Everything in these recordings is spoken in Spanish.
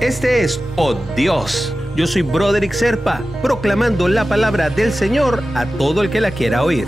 Este es Oh Dios. Yo soy Broderick Serpa, proclamando la palabra del Señor a todo el que la quiera oír.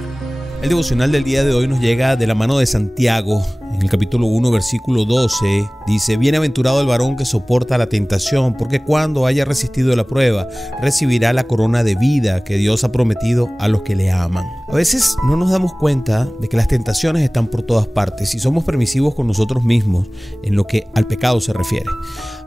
El devocional del día de hoy nos llega de la mano de Santiago. En el capítulo 1, versículo 12, dice, Bienaventurado el varón que soporta la tentación, porque cuando haya resistido la prueba, recibirá la corona de vida que Dios ha prometido a los que le aman. A veces no nos damos cuenta de que las tentaciones están por todas partes y somos permisivos con nosotros mismos en lo que al pecado se refiere.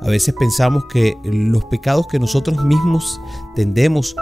A veces pensamos que los pecados que nosotros mismos tendemos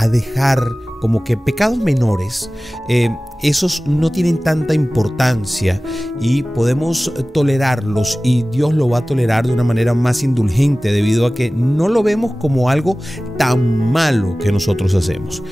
a dejar como que pecados menores, eh, esos no tienen tanta importancia y podemos tolerarlos y Dios lo va a tolerar de una manera más indulgente debido a que no lo vemos como algo tan malo que nosotros hacemos.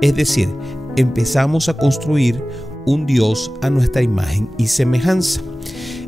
Es decir, empezamos a construir un Dios a nuestra imagen y semejanza.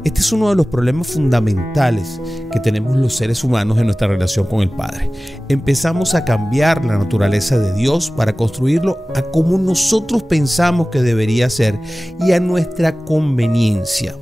Este es uno de los problemas fundamentales que tenemos los seres humanos en nuestra relación con el Padre. Empezamos a cambiar la naturaleza de Dios para construirlo a como nosotros pensamos que debería ser y a nuestra conveniencia.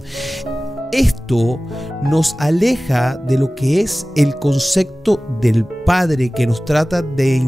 Esto nos aleja de lo que es el concepto del Padre que nos trata de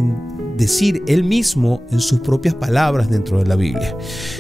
decir él mismo en sus propias palabras dentro de la Biblia.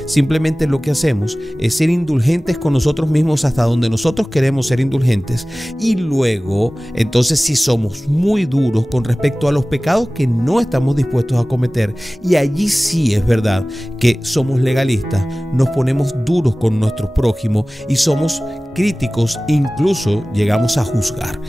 Simplemente lo que hacemos es ser indulgentes con nosotros mismos hasta donde nosotros queremos ser indulgentes y luego entonces si somos muy duros con respecto a los pecados que no estamos dispuestos a cometer y allí sí es verdad que somos legalistas, nos ponemos duros con nuestro prójimo y somos críticos, incluso llegamos a juzgar.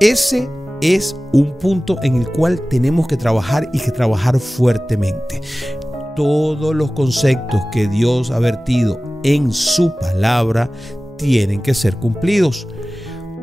Ese es un punto en el cual tenemos que trabajar y que trabajar fuertemente. Todos los conceptos que Dios ha vertido en su palabra tienen que ser cumplidos,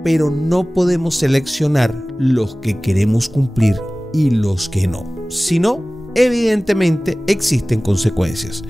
pero no podemos seleccionar los que queremos cumplir y los que no. Si no, evidentemente existen consecuencias.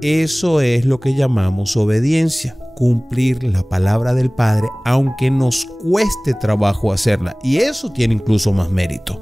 Eso es lo que llamamos obediencia cumplir la palabra del Padre, aunque nos cueste trabajo hacerla. Y eso tiene incluso más mérito.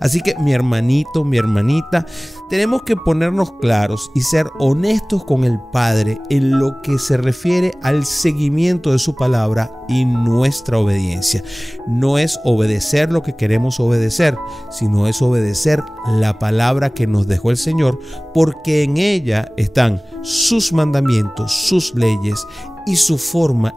Así que mi hermanito, mi hermanita, tenemos que ponernos claros y ser honestos con el Padre en lo que se refiere al seguimiento de su palabra y nuestra obediencia. No es obedecer lo que queremos obedecer, sino es obedecer la palabra que nos dejó el Señor, porque en ella están sus mandamientos, sus leyes y su forma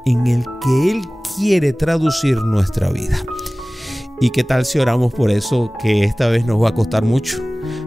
en el que Él quiere traducir nuestra vida. ¿Y qué tal si oramos por eso que esta vez nos va a costar mucho?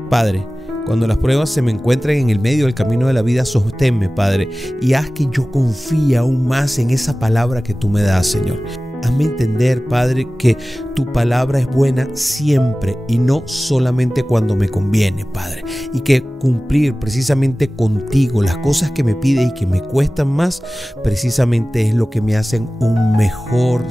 Padre, cuando las pruebas se me encuentren en el medio del camino de la vida, sosténme, Padre, y haz que yo confíe aún más en esa palabra que tú me das, Señor. Hazme entender, Padre, que tu palabra es buena siempre y no solamente cuando me conviene, Padre. Y que cumplir precisamente contigo las cosas que me pide y que me cuestan más, precisamente es lo que me hacen un mejor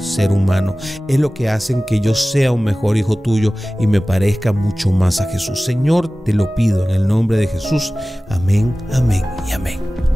ser humano. Es lo que hacen que yo sea un mejor hijo tuyo y me parezca mucho más a Jesús. Señor, te lo pido en el nombre de Jesús. Amén, amén y amén.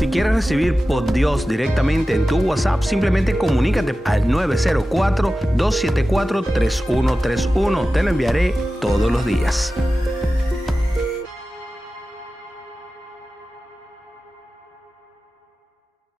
Si quieres recibir por Dios directamente en tu WhatsApp, simplemente comunícate al 904-274-3131. Te lo enviaré todos los días.